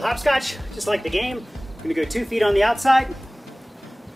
hopscotch, just like the game. I'm gonna go two feet on the outside,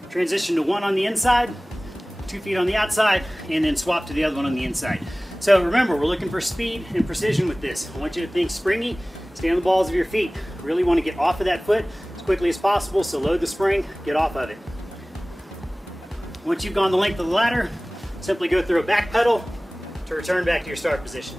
transition to one on the inside, two feet on the outside, and then swap to the other one on the inside. So remember, we're looking for speed and precision with this. I want you to think springy, stay on the balls of your feet. Really want to get off of that foot as quickly as possible, so load the spring, get off of it. Once you've gone the length of the ladder, simply go through a back pedal to return back to your start position.